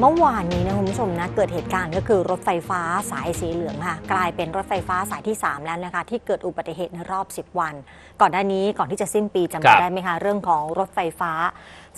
เมื่อวานนี้นะคุณผู้ชมนะเกิดเหตุการณ์ก็คือรถไฟฟ้าสายสีเหลืองค่ะกลายเป็นรถไฟฟ้าสายที่ 3 แล้วนะคะ ที่เกิดอุบัติเหตุในรอบ 10 วัน ก่อนหน้านี้ก่อนที่จะสิ้นปีจำครับได้ไหมคะเรื่องของรถไฟฟ้า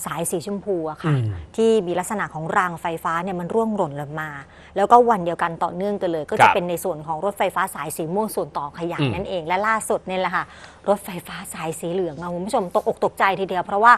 สายสีชมพูอะค่ะอืมที่มีลักษณะของรางไฟฟ้าเนี่ยมันร่วงหล่นลงมา แล้วก็วันเดียวกันต่อเนื่องกันเลย ก็ครัจะบเป็นในส่วนของรถไฟฟ้าสายสีม่วงส่วนต่อขยายอืมนั่นเองและล่าสุดเนี่ยแหละค่ะ รถไฟฟ้าสายสีเหลืองอะคุณผู้ชมตกอกตกใจทีเดียว เพราะว่า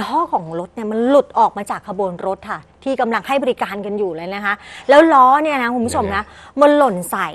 ล้อของรถเนี่ยมันหลุดออกมาจากขบวนรถค่ะ ที่กำลังให้บริการกันอยู่เลยนะคะ แล้วล้อเนี่ยนะคุณผู้ชมนะมันหล่นใส่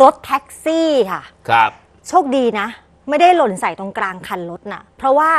รถแท็กซี่ค่ะ ครับ โชคดีนะ ไม่ได้หล่นใส่ตรงกลางคันรถนะเพราะว่า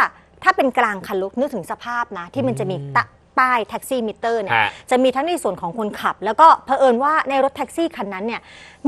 ถ้าเป็นกลางคันรถนึกถึงสภาพนะ ที่มันจะมีตะป้ายแท็กซี่มิเตอร์เนี่ยฮะ จะมีทั้งในส่วนของคนขับ แล้วก็เผอิญว่าในรถแท็กซี่คันนั้นเนี่ย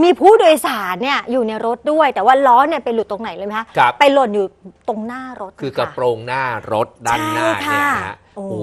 มีผู้โดยสารเนี่ยอยู่ในรถด้วย แต่ว่าล้อเนี่ยไปหลุดตรงไหนเลยไหมคะครับ ไปหล่นอยู่ตรงหน้ารถคือกระโปรงหน้ารถด้านหน้าใช่เนี่ยค่ะนะฮะโอ้โอ้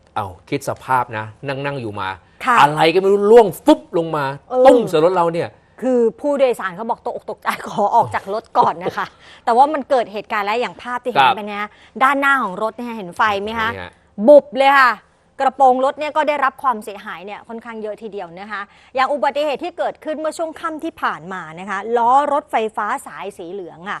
เอาคิดสภาพนะ นั่งนั่งอยู่มา ค่ะอะไรก็ไม่รู้ล่วงฟุบลงมา เออ ตุ้มใส่รถเราเนี่ย คือผู้โดยสารเขาบอกตกอกตกใจขอออกจากรถก่อนนะคะ แต่ว่ามันเกิดเหตุการณ์แล้วอย่างภาพที่เห็คนรับ ไปเนี่ยด้านหน้าของรถเนี่ยเห็นไฟไหมคะเนี่ยบุบเลยค่ะ กระโปรงรถเนี่ยก็ได้รับความเสียหายเนี่ยค่อนข้างเยอะทีเดียวนะคะ อย่างอุบัติเหตุที่เกิดขึ้นเมื่อช่วงค่ำที่ผ่านมานะคะล้อรถไฟฟ้าสายสีเหลืองอะ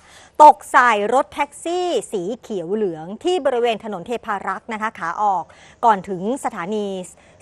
ตกใส่รถแท็กซี่สีเขียวเหลือง ที่บริเวณถนนเทพารักษ์นะคะขาออกก่อนถึงสถานี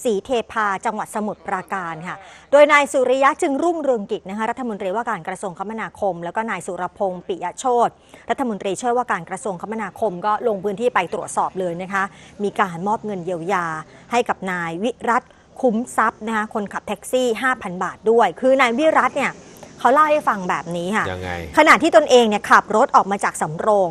สีเทพาจังหวัดสมุทรปราการค่ะ โดยนายสุริยะจึงรุ่งเรืองกิจนะคะรัฐมนตรีว่าการกระทรวงคมนาคม แล้วก็นายสุรพงศ์ปิยโชตรัฐมนตรีช่วยว่าการกระทรวงคมนาคมก็ลงพื้นที่ไปตรวจสอบเลยนะคะมีการมอบเงินเยียวยาให้กับนายวิรัตคุ้มทรัพย์นะคะคนขับแท็กซี่ 5,000 บาทด้วย คือนายวิรัตเนี่ยเขาเล่าให้ฟังแบบนี้ค่ะยังไงขณะที่ตนเองเนี่ยขับรถออกมาจากสำโรง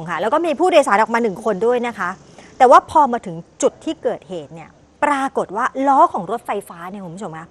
ค่ะ แล้วก็มีผู้โดยสารออกมาหนึ่งคนด้วยนะคะ แต่ว่าพอมาถึงจุดที่เกิดเหตุเนี่ยปรากฏว่าล้อของรถไฟฟ้าเนี่ยคุณผู้ชมคะ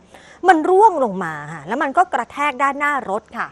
มันร่วงลงมาค่ะแล้วมันก็กระแทกด้านหน้ารถค่ะ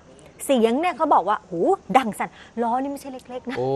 เสียงเนี่ยเขาบอกว่าหูดังสั่นล้อนี่ไม่ใช่เล็กๆนะโอ้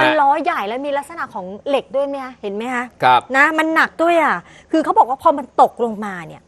มันฮะล้อใหญ่แล้วมีลักษณะของเหล็กด้วยเนี่ยเห็นไหมคะครับ นะมันหนักด้วยอะคือเขาบอกว่าพอมันตกลงมาเนี่ย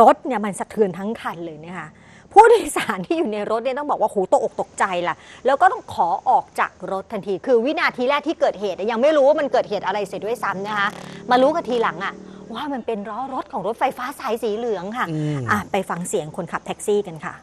รถเนี่ยมันสะเทือนทั้งคันเลยนะคะ ผู้โดยสารที่อยู่ในรถเนี่ยต้องบอกว่าหูตกอกตกใจล่ะ แล้วก็ต้องขอออกจากรถทันที คือวินาทีแรกที่เกิดเหตุเนี่ยยังไม่รู้ว่ามันเกิดเหตุอะไรเสร็จด้วยซ้ำนะคะ มารู้กันทีหลังอะว่ามันเป็นล้อรถของรถไฟฟ้าสายสีเหลืองค่ะ อืม อะไปฟังเสียงคนขับแท็กซี่กันค่ะ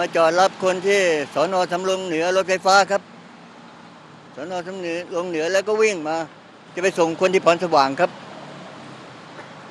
มาจอดรับคนที่สอนอสำโรงเหนือรถไฟฟ้าครับสอนอสำเหนือลงเหนือแล้วก็วิ่งมา จะไปส่งคนที่พรสว่างครับ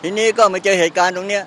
ทีนี้ก็มาเจอเหตุการณ์ตรงเนี้ย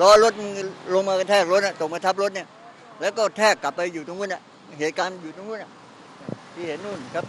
ล้อรถลงมากระแทกรถน่ะตกมาทับรถเนี่ย แล้วก็แทกกลับไปอยู่ตรงนู้นน่ะเหตุการณ์อยู่ตรงนู้นน่ะที่เห็นนู่นครับ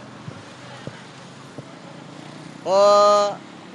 พอ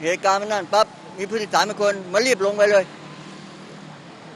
เหตุการณ์มันนั่นปั๊บมีผู้โดยสารบางคนมารีบลงไปเลย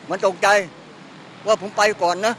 มันตกใจว่าผมไปก่อนนะ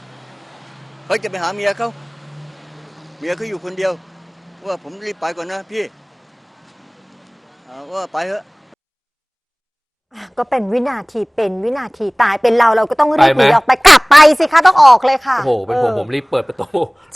เขาจะไปหาเมียเขาเมียเขาอยู่คนเดียว ว่าผมรีบไปก่อนนะพี่อ่าว่าไปเถอะก็เป็นวินาทีเป็นวินาทีตายเป็นเราเราก็ต้องรีบไปไหมหนีออกไปกลับไปสิคะต้องออกเลยค่ะโอ้โหเป็นผมออผมรีบเปิดประตู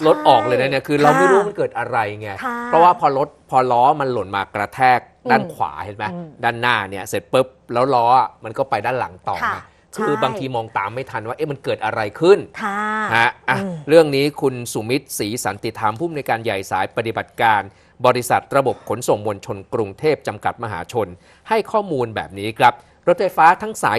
รถออกเลยนะเนี่ยคือเราค่ะไม่รู้มันเกิดอะไรไงค่ะเพราะว่าพอรถพอล้อมันหล่นมากระแทกด้านอืมขวาเห็นไหมอืมด้านหน้าเนี่ยเสร็จปุ๊บแล้วล้ออะมันก็ไปด้านหลังต่อค่ะไงคือใช่บางทีมองตามไม่ทันว่าเอ๊ะมันเกิดอะไรขึ้นค่ะฮะอะอืม เรื่องนี้คุณสุมิตรศรีสันติธรรมผู้อำนวยการใหญ่สายปฏิบัติการ บริษัทระบบขนส่งมวลชนกรุงเทพจำกัดมหาชน ให้ข้อมูลแบบนี้ครับ รถไฟฟ้าทั้งสาย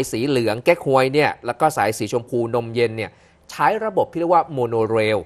สีเหลืองแก้ควยเนี่ยแล้วก็สายสีชมพูนมเย็นเนี่ยใช้ระบบที่เรียกว่าโมโนเรล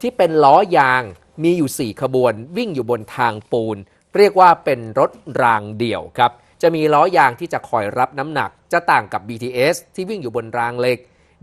ที่เป็นล้อยางมีอยู่ 4 ขบวน วิ่งอยู่บนทางปูน เรียกว่าเป็นรถรางเดี่ยวครับจะมีล้อยางที่จะคอยรับน้ำหนัก จะต่างกับ BTS ที่วิ่งอยู่บนรางเหล็ก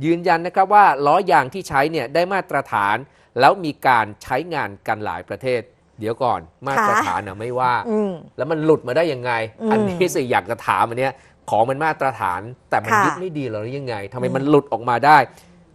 ยืนยันนะครับว่าล้อยางที่ใช้เนี่ยได้มาตรฐาน แล้วมีการใช้งานกันหลายประเทศ เดี๋ยวก่อนมาตรฐานนะไม่ว่าอืมแล้วมันหลุดมาได้ยังไงอืมอันนี้สิอยากจะถามอันเนี้ยของมันมาตรฐานแต่มันค่ะยึดไม่ดีเหรอหรือยังไงทำไมมันหลุดออกมาได้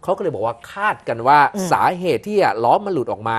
เขาก็เลยบอกว่าคาดกันว่าอืมสาเหตุที่อะล้อมันหลุดออกมา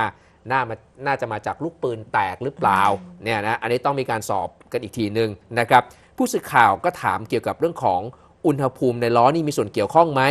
น่ามาน่าจะมาจากลูกปืนแตกหรือเปล่าเนี่ยนะอันนี้ต้องมีการสอบกันอีกทีหนึ่งนะครับ ผู้สื่อข่าวก็ถามเกี่ยวกับเรื่องของอุณหภูมิในล้อนี่มีส่วนเกี่ยวข้องไหม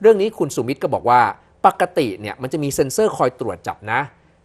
เรื่องนี้คุณสุมิตรก็บอกว่า ปกติเนี่ยมันจะมีเซ็นเซอร์คอยตรวจจับนะ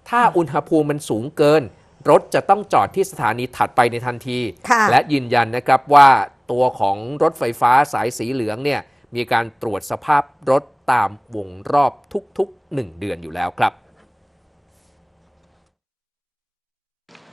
ถ้าอุณหภูมิมันสูงเกิน รถจะต้องจอดที่สถานีถัดไปในทันทีค่ะและยืนยันนะครับว่าตัวของรถไฟฟ้าสายสีเหลืองเนี่ยมีการตรวจสภาพรถตามวงรอบทุกๆ 1 เดือนอยู่แล้วครับ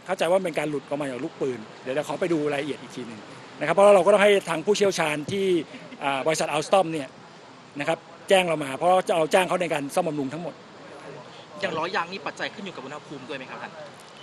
เข้าใจว่าเป็นการหลุดออกมาจากลูกปืน เดี๋ยวเราขอไปดูรายละเอียดอีกทีหนึ่งนะครับเพราะเราก็ต้องให้ทางผู้เชี่ยวชาญที่อ่าบริษัทอัลสตอมเนี่ยนะครับ แจ้งเรามา เพราะเราจะเอาจ้างเขาในการซ่อมบำรุงทั้งหมดอย่างล้อยางนี่ปัจจัยขึ้นอยู่กับอุณหภูมิด้วยไหมครับท่าน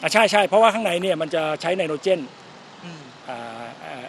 อะใช่ใช่เพราะว่าข้างในเนี่ยมันจะใช้ไนโตรเจนอืมอ่าอ่า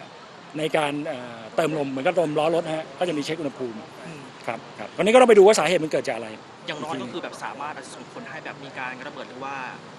ในการอ่าเติมลมเหมือนกับลมล้อรถนะฮะก็จะมีเช็คอุณหภูมิอืมครับครับวันนี้ก็ต้องไปดูว่าสาเหตุมันเกิดจากอะไร อย่างน้อยก็คือแบบสามารถส่งผลให้แบบมีการระเบิดหรือว่า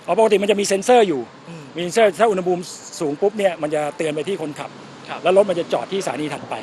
อ๋อปกติมันจะมีเซ็นเซอร์อยู่ อืมมีเซ็นเซอร์ถ้าอุณหภูมิสูงปุ๊บเนี่ยมันจะเตือนไปที่คนขับ ครับแล้วรถมันจะจอดที่สถานีถัดไป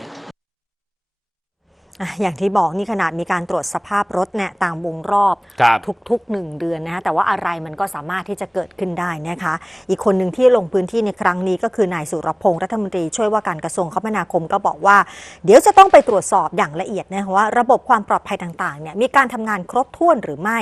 อะอย่างที่บอกนี่ขนาดมีการตรวจสภาพรถเนี่ยตามวงรอบครับทุกๆ1เดือนนะคะแต่ว่าอะไรมันก็สามารถที่จะเกิดขึ้นได้นะคะอีกคนหนึ่งที่ลงพื้นที่ในครั้งนี้ก็คือนายสุรพงศ์รัฐมนตรีช่วยว่าการกระทรวงคมนาคมก็บอกว่า เดี๋ยวจะต้องไปตรวจสอบอย่างละเอียดนะคะว่า ระบบความปลอดภัยต่างๆเนี่ยมีการทำงานครบถ้วนหรือไม่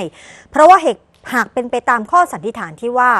เพราะว่าหากหากเป็นไปตามข้อสันนิษฐานที่ว่า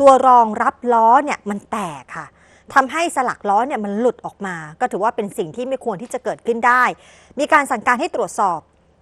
ตัวรองรับล้อเนี่ยมันแตกค่ะ ทำให้สลักล้อเนี่ยมันหลุดออกมา ก็ถือว่าเป็นสิ่งที่ไม่ควรที่จะเกิดขึ้นได้ มีการสั่งการให้ตรวจสอบ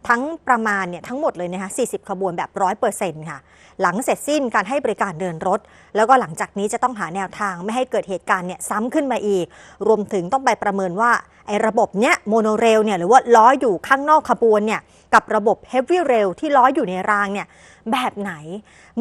ทั้งประมาณเนี่ยทั้งหมดเลยนะคะ 40 ขบวนแบบ 100%ค่ะ หลังเสร็จสิ้นการให้บริการเดินรถ แล้วก็หลังจากนี้จะต้องหาแนวทางไม่ให้เกิดเหตุการณ์เนี่ยซ้ำขึ้นมาอีก รวมถึงต้องไปประเมินว่าไอ้ระบบเนี้ยโมโนเรลเนี่ยหรือว่าล้ออยู่ข้างนอกขบวนเนี่ยกับระบบเฮฟวี่เรลที่ล้ออยู่ในรางเนี่ยแบบไหน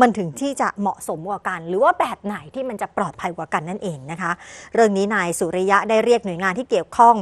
มันถึงที่จะเหมาะสมกว่ากัน หรือว่าแบบไหนที่มันจะปลอดภัยกว่ากันนั่นเองนะคะ เรื่องนี้นายสุริยะได้เรียกหน่วยงานที่เกี่ยวข้อง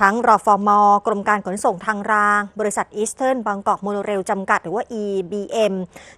ทั้งรอฟอมกรมการขนส่งทางราง บริษัทอีสเทิร์นบางกอกโมโนเรลจำกัดหรือว่า EBM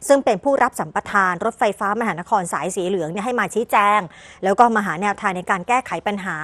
ซึ่งเป็นผู้รับสัมปทานรถไฟฟ้ามหานครสายสีเหลืองเนี่ยให้มาชี้แจง แล้วก็มาหาแนวทางในการแก้ไขปัญหา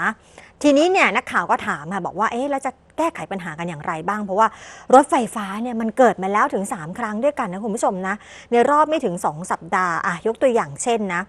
ทีนี้เนี่ยนักข่าวก็ถามค่ะบอกว่าเอ๊ะแล้วจะ แก้ไขปัญหากันอย่างไรบ้าง เพราะว่ารถไฟฟ้าเนี่ยมันเกิดมาแล้วถึง 3 ครั้งด้วยกันนะคุณผู้ชมนะ ในรอบไม่ถึง 2 สัปดาห์อะยกตัวอย่างเช่นนะ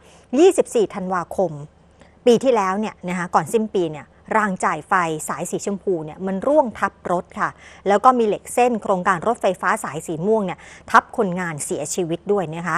24 ธันวาคม ปีที่แล้วเนี่ยนะคะก่อนสิ้นปีเนี่ย รางจ่ายไฟสายสีชมพูเนี่ยมันร่วงทับรถค่ะ แล้วก็มีเหล็กเส้นโครงการรถไฟฟ้าสายสีม่วงเนี่ยทับคนงานเสียชีวิตด้วยนะคะ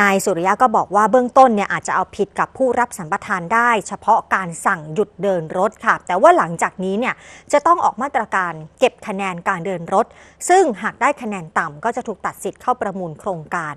นายสุริยะก็บอกว่าเบื้องต้นเนี่ยอาจจะเอาผิดกับผู้รับสัมปทานได้ เฉพาะการสั่งหยุดเดินรถค่ะ แต่ว่าหลังจากนี้เนี่ยจะต้องออกมาตรการเก็บคะแนนการเดินรถ ซึ่งหากได้คะแนนต่ำก็จะถูกตัดสิทธิ์เข้าประมูลโครงการ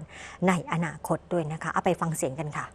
ในอนาคตด้วยนะคะเอาไปฟังเสียงกันค่ะ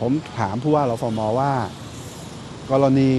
ผมถามผู้ว่ารฟมว่า กรณี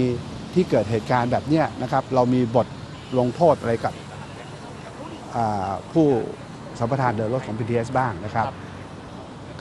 ที่เกิดเหตุการณ์แบบนี้นะครับ เรามีบทลงโทษอะไรกับผู้สัมปทานเดินรถของ PTS บ้างนะครับ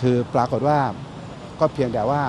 คือปรากฏว่าก็เพียงแต่ว่า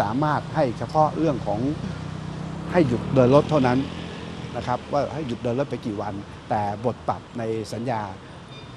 สามารถให้เฉพาะเรื่องของให้หยุดเดินรถเท่านั้นนะครับ ว่าให้หยุดเดินรถไปกี่วัน แต่บทปรับในสัญญา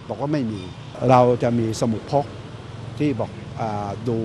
บอกว่าไม่มี เราจะมีสมุดพกที่บอกอดู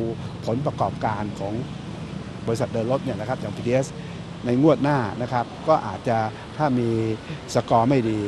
ผลประกอบการของ บริษัทเดินรถเนี่ยนะครับอย่าง PTS ในงวดหน้านะครับก็อาจจะถ้ามีสกอร์ไม่ดี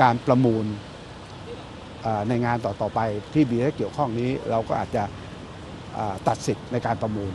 การประมูลในงานต่อๆไปที่มีเกี่ยวข้องนี้เราก็อาจจะตัดสิทธิ์ในการประมูล